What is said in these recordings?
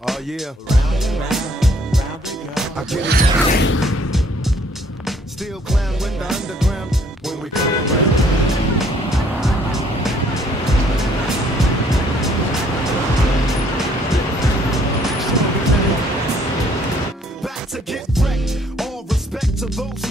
Oh yeah. I get it. Still clown the underground when we come around. Back to get wrecked. All respect to those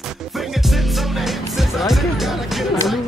Fingertips on the hips as I gotta get it right.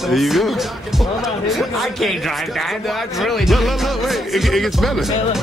There you go. I can't drive that. That's really Look, look, look, wait. It, it gets better.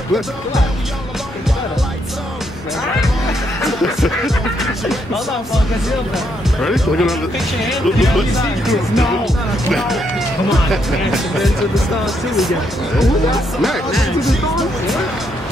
Look. Hold on, focus. Ready? Look at the. Picture him. Look, look, look. No. Come on. Dance to the stars too again. Max. Dance to the stars.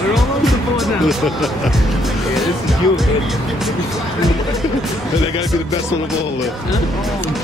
We're all the board now. yeah, this is you. And they gotta be the best one of all, though.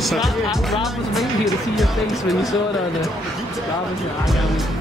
So- Rob, Rob- Rob was waiting here to see your face when you saw it on the. Rob was like, I got one for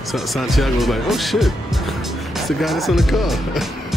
you. Sa- Santiago was like, oh shit. It's the guy that's on the car.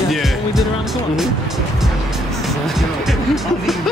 Yeah. Yeah. We did around the corner. good, man. Right?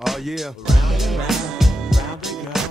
Oh yeah.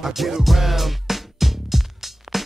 I get around.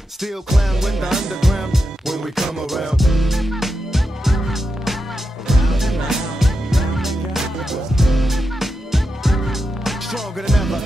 Still clown with the underground when we come around. Stronger than ever.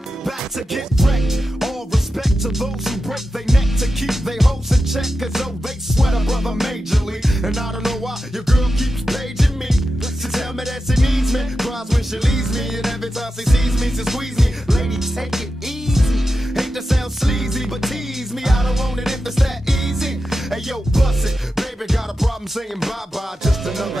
Back to get wrecked. All respect to those who break their neck to keep their hopes in check Cause though they sweat a brother majorly. And I don't know why your girl keeps paging me to tell me that she needs me. When she leaves me, and every time she sees me, she squeeze me. Lady, take it easy. Hate to sound sleazy, but tease me. I don't want it if it's that easy. Hey yo, bust it. Baby, got a problem saying bye bye just another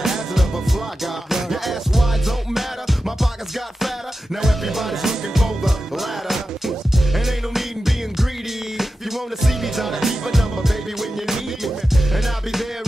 hazard of a fly guy. Your ass wide don't matter. My pockets got fatter. Now everybody's looking for the ladder. And ain't no need in being greedy. If you wanna see me, try to keep a number, baby, when you need me. And I'll be there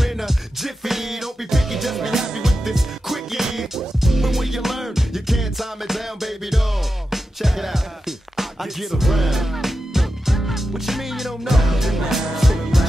I get around. What you mean you don't know?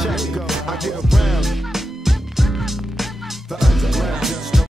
Check. I get around. The underground